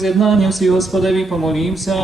З'єднання всі Господеві помолімся.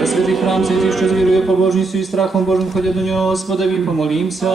За святий храм святий, що з побожністю і страхом Божим ходять до нього, Господеві помолімся.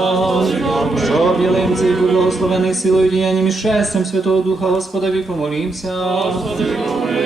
Щоб ялинця і був благословений силою діянням і шестям Святого Духа, Господеві помолімся.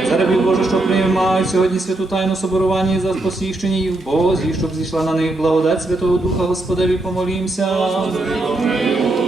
За Боже, що приймають сьогодні святу тайну соборування і за посвящення їх в Бозі, щоб зійшла на них благодать Святого Духа, Господеві помолімся.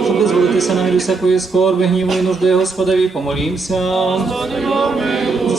Щоб визволитися на мірі всякої скорби, гніву і нужди, Господеві помолімся.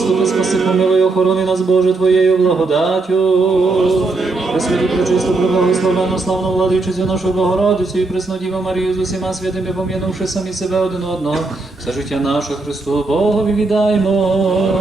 Заступи, спаси, помилуй, охорони нас, Боже, Твоєю благодаттю. Пресвяту, пречисту, преблагословену, славну владичицю нашу Богородицю і Преснодіву Марію з усіма святими, пом'янувши самі себе один одного. Все життя наше Христу Богові віддаймо.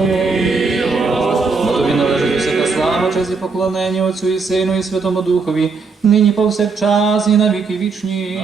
Тобі належить усяка слава, честь і поклонення Отцю і Сину і Святому Духові, нині повсякчас і на віки вічні.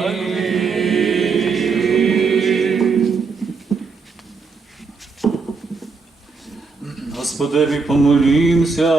Господеві помолімся.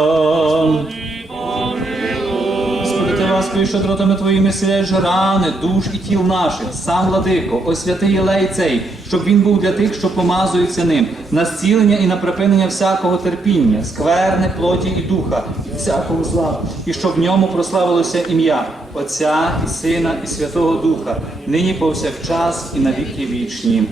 Господи, ти ласкою щедротами Твоїми сіляєш рани, душ і тіл наших, сам владико, освяти єлей цей, щоб він був для тих, що помазуються ним, на зцілення і на припинення всякого терпіння, скверни, плоті і духа, і всякого зла, і щоб в ньому прославилося ім'я Отця і Сина і Святого Духа, нині повсякчас і на віки вічні.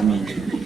Амінь.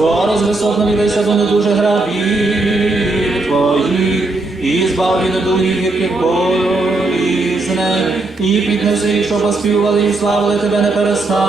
Скоро з висот навідайся до недуже грабів твоїх, і збав від недуги гірких болізне, і піднеси, щоб оспівали і славили тебе не перестанно.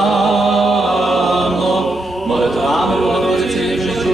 Молитвами Богородиці і життю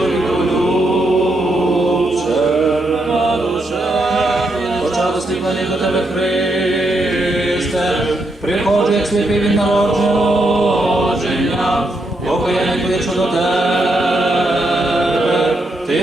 любче, почати сліплений до тебе Христе, приходжу, як сліпий від народження, покаяння твоє що до тебе,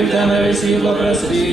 ти в темряві світло пресвітле.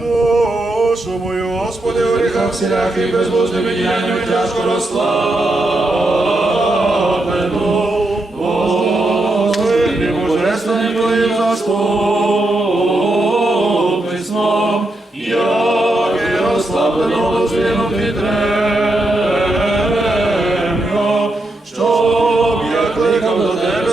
Душу мою, Господи, у гріхах всіляких безбожними діяннями тяжко розслаблену. Господи, божественним Твоїм заступництвом,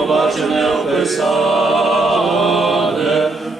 побачене описане,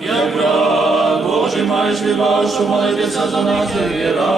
як брат Божий маєш що молитися за нас і віра.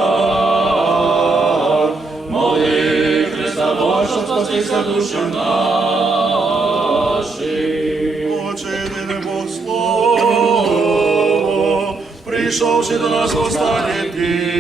Моли Христа Бога, щоб спастися душам нашим. Учитель Бог Слово, прийшовши до нас в останні дні,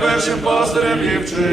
першим пастирем і вчителем,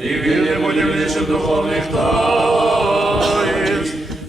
і він є будівничим духовних таїць.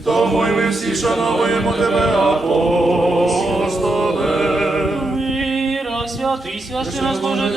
тому й ми всі шановуємо тебе, апостоле. Віра, святий, святий нас Боже,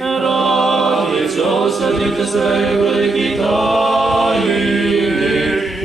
Раді цього святити себе великий тайни,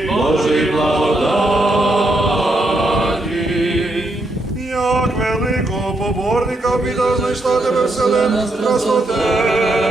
Божий благодаті. Як великого поборника біда знайшла тебе вселена красотече,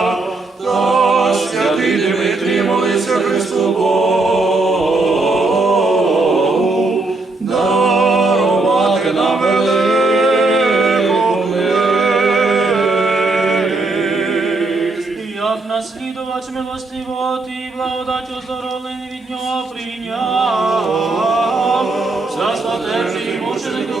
Славтерці і мученику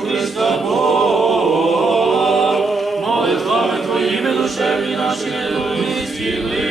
молитвами твоїми душевні наші недуги зціли.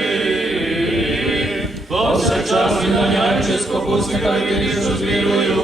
Повсякчас відганяючи спокусника, і що з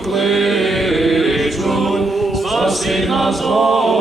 кличу, спаси нас, Господи.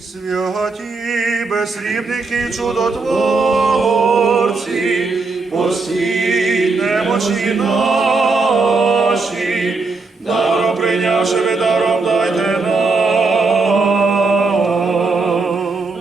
Святі, безсрібники, чудотворці, постіть немочі наші, даром прийнявши ви даром дайте нам.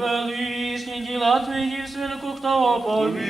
Величні діла твої свинку, хто оповість.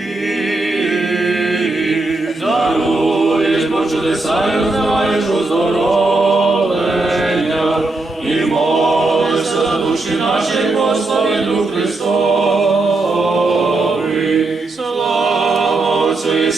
Даруєш бо чудеса і роздаваєш оздоровлення.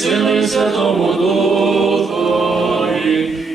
Сину і Святому Духові,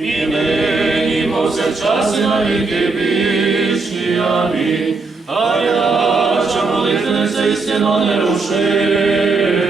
і нині, і повсякчас і на віки вічні. Амінь. А я, що молитвенниця істинно не рушила,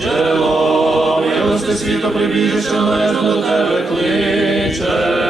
джерело милости світу прибіжище належно до тебе кличемо.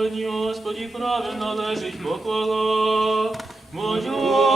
Праведні, Господі, лежить похвала. Мою,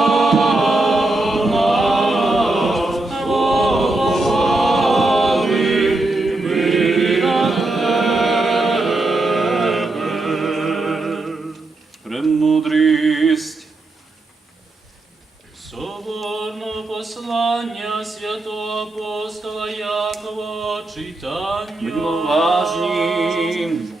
святого апостола Якова читання. Будьмо уважні.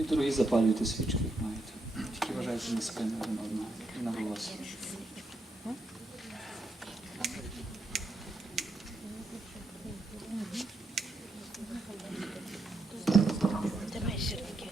І дорогі запалюйте свічки, як маєте. Тільки вважайте не спину один одного і на голос. Давай ширики.